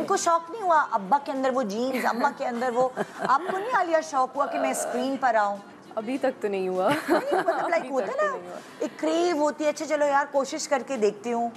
इनको शौक नहीं हुआ। अब्बा के अंदर वो जीन्स अम्मा के अंदर वो आपको नहीं आलिया शौक हुआ कि मैं स्क्रीन पर आऊँ? अभी तक तो नहीं हुआ। मतलब लाइक होता है तो ना एक क्रेव होती है अच्छा चलो यार कोशिश करके देखती हूँ।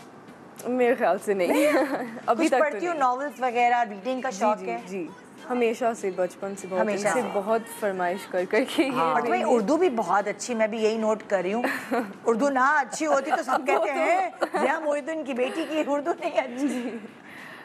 मेरे ख्याल से नहीं। अभी कुछ तक पढ़ती तो हूँ नॉवेल्स वगैरह रीडिंग का शौक है। जी। हमेशा से बचपन से बहुत हमेशा से। बहुत फरमाइश कर कर के ये बट भाई उर्दू भी बहुत अच्छी मैं भी यही नोट कर रही हूँ। उर्दू ना अच्छी होती तो सब कहते हैं जया मोहिद्दीन की बेटी की उर्दू नहीं अच्छी।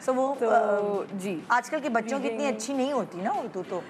सो वो तो आ, जी। आजकल के बच्चों की इतनी अच्छी नहीं होती ना उर्दू तो।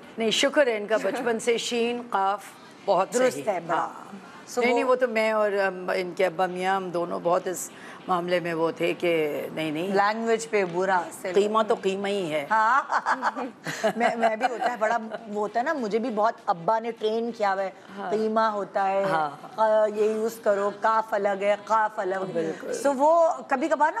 नहीं शुक्र है इनका बचपन से शीन काफ बहुत दुरुस्त है, बड़ा। हाँ। So नहीं वो- नहीं वो तो मैं और इनके अब्बा मियाँ हम दोनों बहुत इस मामले में वो थे कि नहीं नहीं। लैंग्वेज पे बुरा कीमा तो कीमा ही है। हाँ। मैं मैं भी होता है बड़ा वो होता है ना मुझे भी बहुत अब्बा ने ट्रेन किया हुआ है। कीमा होता है हाँ। ये यूज़ करो काफ अलग है काफ अलग है। सो वो कभी कभार ना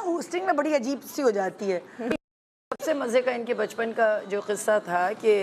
होस्टिंग में बड़ी अजीब सी हो जाती है। सबसे मज़े का इनके बचपन का जो किस्सा था कि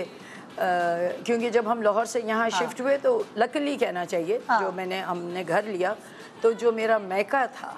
क्योंकि जब हम लाहौर से यहाँ शिफ्ट हुए तो लकली कहना चाहिए हाँ। जो मैंने हमने घर लिया तो जो मेरा मैका था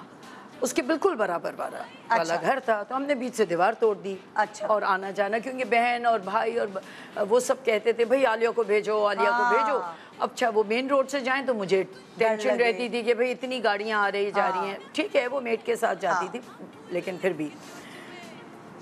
उसके बिल्कुल बराबर वाला वाला अच्छा। घर था तो हमने बीच से दीवार तोड़ दी अच्छा। और आना जाना क्योंकि बहन और भाई और वो सब कहते थे भाई आलिया को भेजो आलिया को भेजो हाँ। अब अच्छा वो मेन रोड से जाएँ तो मुझे टेंशन रहती थी कि भाई इतनी गाड़ियाँ आ रही जा रही हाँ। हैं ठीक है वो मेट के साथ जाती हाँ। थी लेकिन फिर भी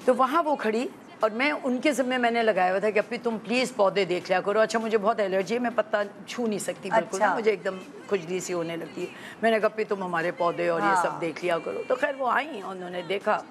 तो वहाँ वो खड़ी और मैं उनके ज़िम्मे मैंने लगाया हुआ था कि अपनी तुम प्लीज़ पौधे देख लिया करो अच्छा मुझे बहुत एलर्जी है मैं पत्ता छू नहीं सकती बिल्कुल अच्छा। मुझे एकदम खुजली सी होने लगती है मैंने कहा "अपी, तुम हमारे पौधे और हाँ। ये हाँ। सब देख लिया करो तो खैर वो आई उन्होंने देखा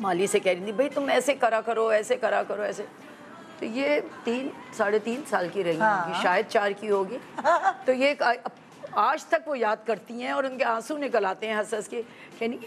माली से कह रही थी भाई तुम ऐसे करा करो ऐसे करा करो ऐसे तो ये तीन साढ़े तीन साल की रही हाँ। होगी शायद चार की होगी तो ये आज तक वो याद करती हैं और उनके आँसू निकल आते हैं हंस हंस के यानी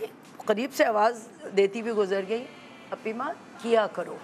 करीब से आवाज़ देती हुई गुजर गई अपी माँ किया करो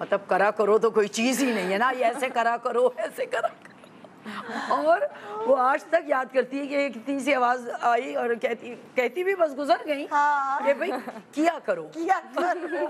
मतलब करा करो तो कोई चीज़ ही नहीं है ना ये ऐसे करा करो ऐसे करा करो और वो आज तक याद करती है कि एक इतनी सी आवाज़ आई और कहती कहती भी बस गुजर गई हाँ। कि भाई किया करो किया करो।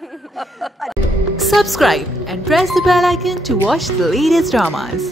Subscribe and press the bell icon to watch the latest dramas.